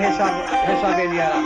günahkar hesab, hesab edərəm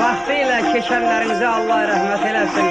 Vaxtı ilə keçənlərinizə Allah rəhmət eləsin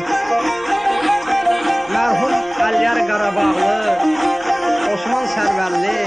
Mərhum Əliyar Qarabağlı Osman Sərvəlli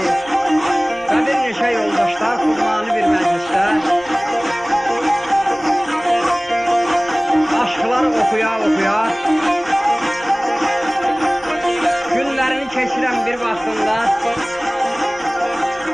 və bir neçə yoldaşlar xurmanı bir məclisdə aşklar oxuya oxuya bir vaxtında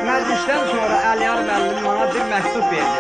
məclisdən sonra Əliyar müəllim bana bir məktub verdi.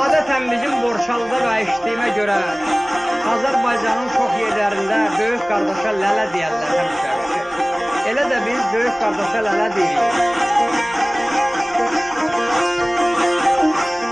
Adətən bizim Borçalıda eşitdiyimə görə Azərbaycanın çox yerlərində böyük qardaşa lələ deyərlər həmişə. Elə də biz böyük qardaşa lələ deyirik.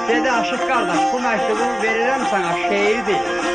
Dedi Aşıq qardaş, bu məktubu verirəm sənə, şeirdir.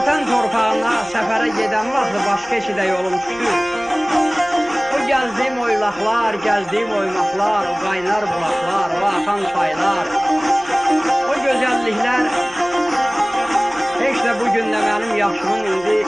Vətən torpağına səfərə gedən vaxtı başqa eşidə yolum düşdü. O gəzdiyim oylaqlar, gəzdiyim oymaqlar, o qaynar bulaqlar, o axan çaylar, o gözəlliklər heç də bu gün də mənim yaşımın indi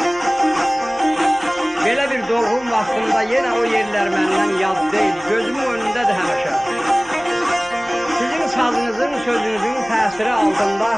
belə bir dolğun vaxtında yenə o yerlər məndən yad deyil, gözümün önündədir həmişə. Sizin sazınızın, sözünüzün təsiri altında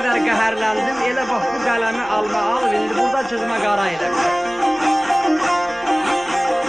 qədər qəhərləndim, elə bax bu qələmi alma al, indi burada cızma qara elə.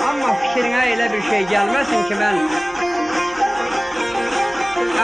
Amma fikrinə bir şey gəlməsin ki, mən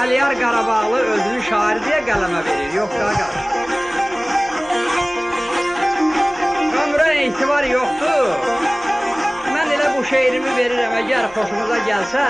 Əliyar Qarabağlı özünü şair deyə qələmə verir, yox da qarşı. Ömrə etibar yoxdur. Mən elə bu şeirimi verirəm, əgər xoşunuza gəlsə,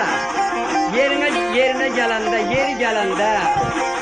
yerinə, yerinə gələndə, yeri gələndə,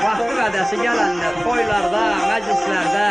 vaxtı vədəsi gələndə, toylarda, məclislərdə,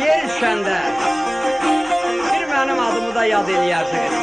yeri düşəndə bir mənim adımı da yad eləyərsiniz.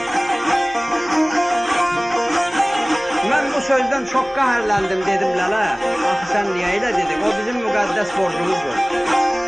Mən bu sözdən çox qəhərləndim dedim Lələ. Axı sən niyə elə dedim? O bizim müqəddəs borcumuzdur.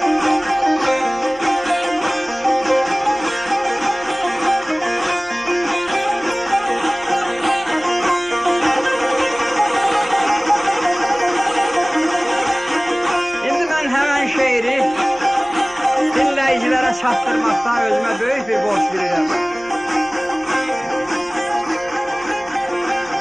Dinləyicilərə çatdırmaqda özümə böyük bir borc bilirəm.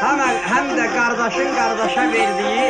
Həm, həm də qardaşın qardaşa verdiyi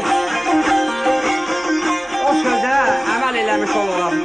o sözə əməl eləmiş oluram.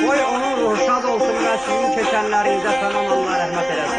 Qoy onun ruhu şad olsun və sizin keçənlərinizə tamam Allah rəhmət eləsin.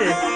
Texas.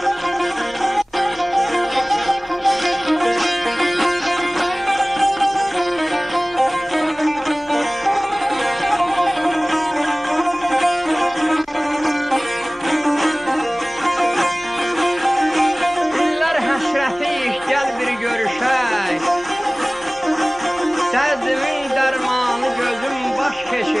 keşif.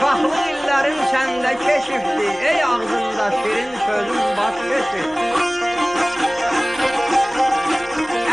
Şahlı illerin sende keşifti. Ey ağzında şirin sözün baş keşif.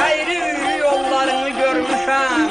Eğri üyü yollarını görmüşəm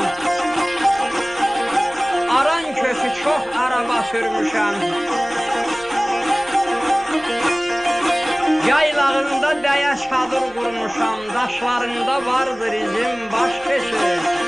Aran kökü çox araba sürmüşəm Yaylağında dəyə çadır qurmuşam. Daşlarında vardır izim baş keşif.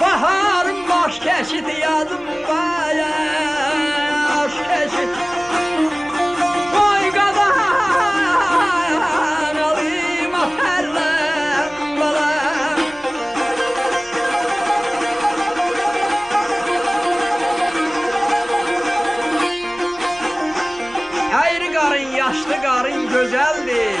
gözəldir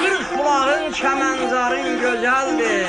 Qırx bulağın kəməncarın gözəldir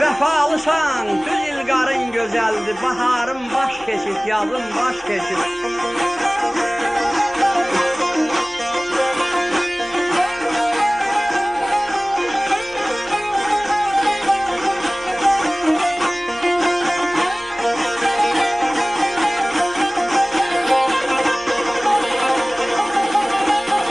Vəfalısan, düz ilqarın gözəldir Baharın baş keçid, yazın baş keçid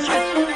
Yes.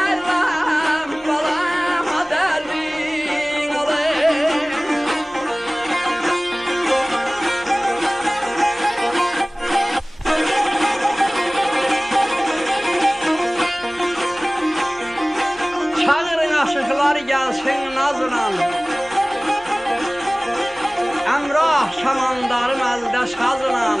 qazılan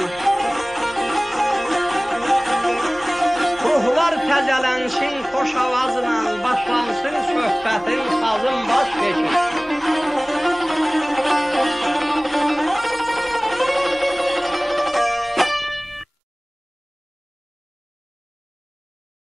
Ruhlar təzələnsin xoş avazla Başlansın söhbətin sazın baş keçir